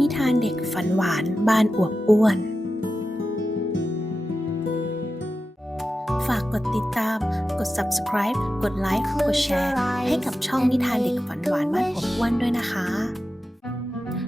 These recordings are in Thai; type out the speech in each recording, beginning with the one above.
นิทานเด็กฝันหวานบ้านอวบอ้วน ฝากกดติดตาม กด subscribe กดไลค์ กดแชร์ ให้กับช่องนิทานเด็กฝันหวานบ้านอวบอ้วนด้วยนะคะ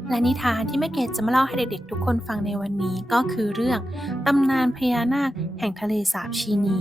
และนิทานที่แม่เกดจะมาเล่าให้เด็กๆทุกคนฟังในวันนี้ก็คือเรื่องตำนานพญานาคแห่งทะเลสาบชีนี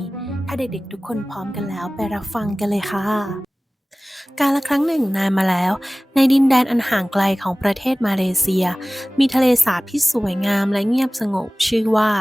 ถ้าเด็กๆทุกคนพร้อมกันแล้วไปรับฟังกันเลยค่ะ กาลครั้งหนึ่งนานมาแล้ว ในดินแดนอันห่างไกลของประเทศมาเลเซีย มีทะเลสาบที่สวยงามและเงียบสงบ ชื่อว่า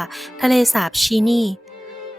ทะเลสาบชีนี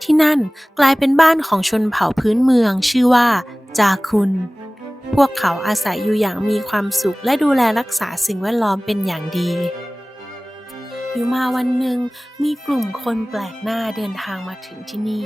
ที่นั่นกลายเป็นบ้านของชนเผ่าพื้นเมือง ชื่อว่า จาคุน พวกเขาอาศัยอยู่อย่างมีความสุขและดูแลรักษาสิ่งแวดล้อมเป็นอย่างดี อยู่มาวันหนึ่งมีกลุ่มคนแปลกหน้าเดินทางมาถึงที่นี่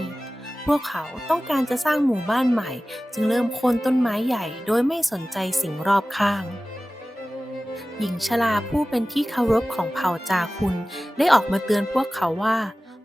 พวกเขาต้องการจะสร้างหมู่บ้านใหม่ จึงเริ่มโค่นต้นไม้ใหญ่โดยไม่สนใจสิ่งรอบข้าง หญิงชราผู้เป็นที่เคารพของเผ่าจาคุนได้ออกมาเตือนพวกเขาว่า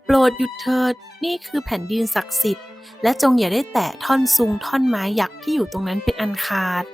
โปรดหยุดเถิดนี่คือแผ่นดินศักดิ์สิทธิ์ และจงอย่าได้แตะท่อนซุงท่อนไม้ยักษ์ที่อยู่ตรงนั้นเป็นอันขาด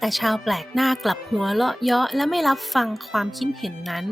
แต่ชาวแปลกหน้ากลับหัวเราะเยาะและไม่รับฟังความคิดเห็นนั้น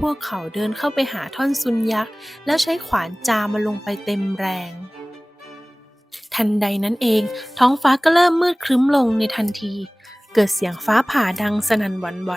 พวกเขาเดินเข้าไปหาท่อนซุนยักษ์ แล้วใช้ขวานจามมันลงไปเต็มแรง ทันใดนั้นเอง ท้องฟ้าก็เริ่มมืดครึ้มลงในทันที เกิดเสียงฟ้าผ่าดังสนั่นหวั่นไหว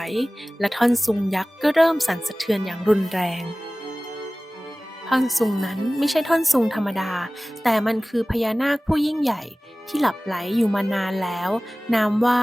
และท่อนซุงยักษ์ก็เริ่มสั่นสะเทือนอย่างรุนแรง ท่อนซุงนั้นไม่ใช่ท่อนซุงธรรมดา แต่มันคือพญานาคผู้ยิ่งใหญ่ที่หลับไหลอยู่มานานแล้ว นามว่า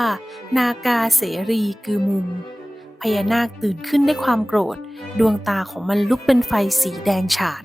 นากาเสรีกือมุม พญานาคตื่นขึ้นด้วยความโกรธ ดวงตาของมันลุกเป็นไฟสีแดงฉาน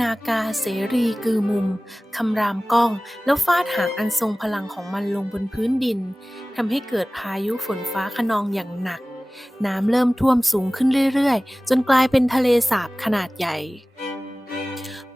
นากาเสรีกือมุมคำรามก้องแล้วฟาดหางอันทรงพลังของมันลงบนพื้นดินทำให้เกิดพายุฝนฟ้าขนองอย่างหนัก น้ำเริ่มท่วมสูงขึ้นเรื่อยๆ จนกลายเป็นทะเลสาบขนาดใหญ่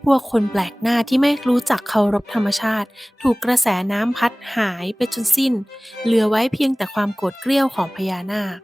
พวกคนแปลกหน้าที่ไม่รู้จักเคารพธรรมชาติ ถูกกระแสน้ำพัดหายไปจนสิ้น เหลือไว้เพียงแต่ความโกรธเกรี้ยวของพญานาค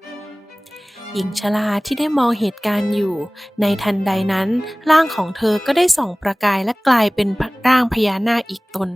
หญิงชราที่ได้มองเหตุการณ์อยู่ ในทันใดนั้น ร่างของเธอก็ได้ส่องประกายและกลายเป็นร่างพญานาคอีกตน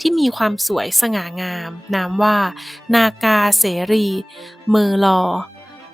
ที่มีความสวยสง่างาม นามว่า นากาเสรี เมอลอ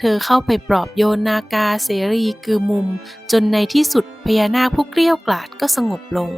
เธอเข้าไปปลอบโยนนากาเสรีคือมุม จนในที่สุดพญานาคผู้เกลี้ยกล่อดก็สงบลง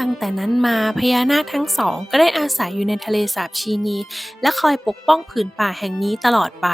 ตั้งแต่นั้นมาพญานาคทั้งสองก็ได้อาศัยอยู่ในทะเลสาบชีนี และคอยปกป้องผืนป่าแห่งนี้ตลอดไป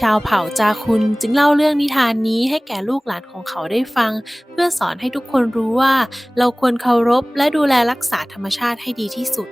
ชาวเผ่าจาคุนจึงเล่าเรื่องนิทานนี้ให้แก่ลูกหลานของเขาได้ฟัง เพื่อสอนให้ทุกคนรู้ว่าเราควรเคารพและดูแลรักษาธรรมชาติให้ดีที่สุด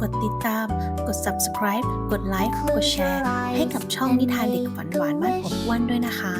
กดติดตาม กด subscribe กดไลค์ กดแชร์ ให้กับช่องนิทานเด็กฝันหวานบ้านผมอ้วนด้วยนะคะ